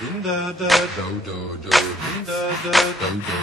In da da do do do. In da da do do.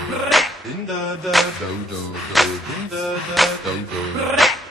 In da da do do do. In da da do do.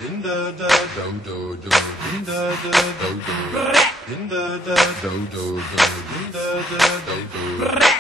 In da da do do do. In da da do do. In da da do do do. In da da do do. In da da do do.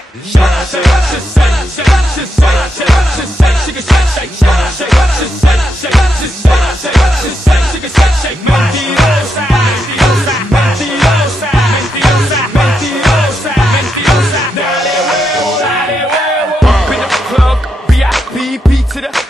Up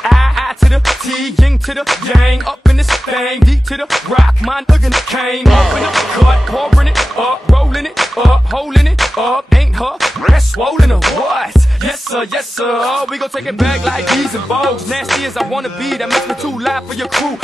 I, to the T, ying to the yang Up in this thing, deep to the rock, mine hugging the cane. Up in the cut, pouring it up, rolling it up, holding it up. Ain't her, that's swollen or what? Yes sir, yes sir, oh, we gon' take it back like these and bows. Nasty as I wanna be, that makes me too loud for your crew.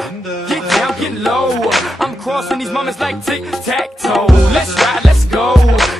Get down, get low, I'm crossing these moments like tic-tac-toe. Let's ride, let's go,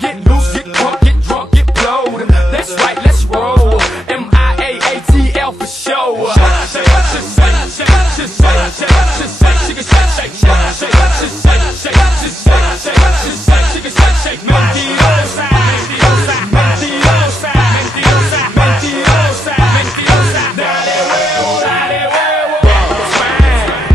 get loose, get drunk, get drunk, get blowed. That's right, let's roll.